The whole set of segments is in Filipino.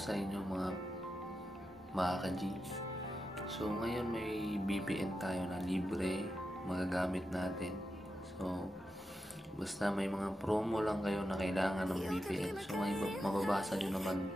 sa inyo mga mga ka-G? So ngayon may VPN tayo na libre magagamit natin. So basta may mga promo lang kayo na kailangan ng VPN. So may ba- mababasa nyo naman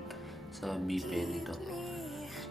sa VPN ito.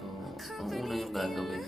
So ang una yung gagawin,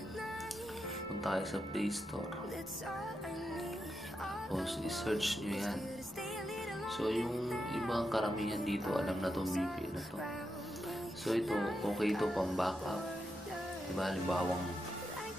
punta kayo sa Play Store. Tapos i-search nyo yan. So yung ibang karamihan dito alam na tong VPN na to. So ito, okay ito pang backup. Diba, halimbawa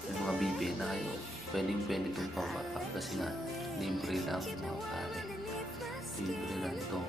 may mga VPN na kayo, pwedeng pwede itong pang backup kasi nga libre lang mga pare. Libre lang to.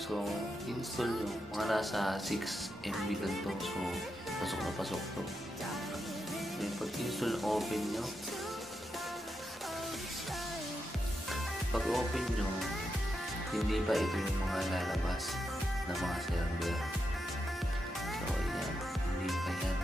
So, install nyo, mga nasa 6 MB lang to. So, pasok na pasok to. Then, pag install, open nyo. Pag open nyo, hindi pa ito yung mga lalabas na mga server. So, ayan. Hindi pa yan.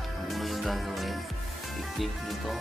Ang una yung gagawin, i-click nyo to.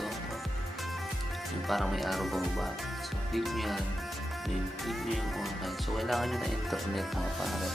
Ito. Yung parang may arrow baba. So, click nyo yan. Then, click nyo yung online. So, kailangan nyo na internet mga pare.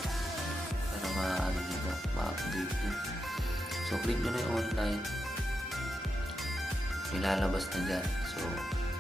Para ma-ano nyo to, ma-update nyo. So, click nyo na yung online. May lalabas na dyan. So,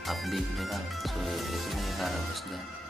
update nyo lang. So, ito na yung lalabas dyan.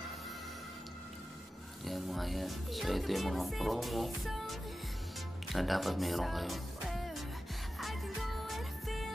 Yan mga yan. So, ito yung mga promo na dapat meron kayo.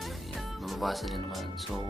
Yan, yan. Mababasa nyo naman. So,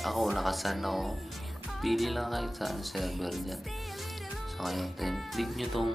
ako, nakasan ako. Pili lang kahit saan server dyan. So, ngayon, then, click nyo tong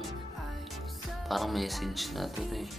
parang message na ito eh.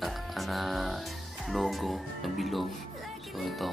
Na, na logo, na bilog. So, ito.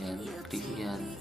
Yan, click yan.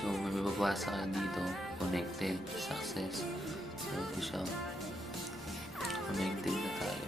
So, may mababasa ka dito. Connected. Success. So, ito siya. Connected na tayo.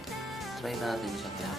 Try natin siya kaya.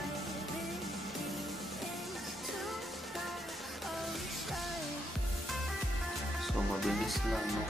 So, mabilis lang, no?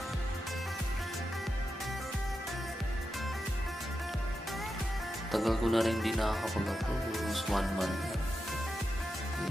Tagal ko na rin di nakakapag-upload. Almost one month na.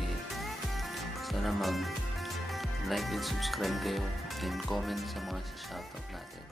Eh, sana mag like and subscribe kayo and comment sa mga shoutout natin.